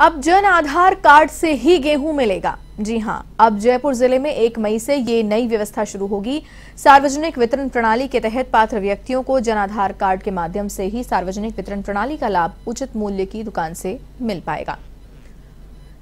अब जन आधार कार्ड से ही गेहूँ मिलेगा। जी हाँ, अब जयपुर ज़िले में एक मई से ये नई व्यवस्था शुरू होगी। सार्वजनिक वितरण प्रणाली के तहत पात्र व्यक्तियों को जन आधार कार्ड के माध्यम से ही सार्वजनिक वितरण प्रणाली का लाभ उचित मूल्य की दुकान से मिल पाएगा।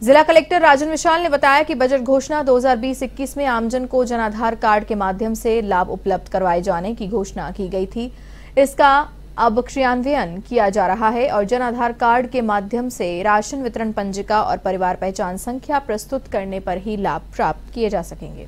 जिला कलेक्टर राजन विशाल ने बताया कि बजट घोषणा 2020-21 में आमजन को जन आधार कार्ड के माध्यम से लाभ उपलब्ध करवाए जाने की घोषणा की गई थी। इसका अब क्रियान्वयन किया जा रहा है और जन आधार कार्ड के माध्यम से राशन वितरण पंजिका और परिवार पहचान संख्या प्रस्तुत करने पर ही लाभ प्राप्त किए जा सकेंगे।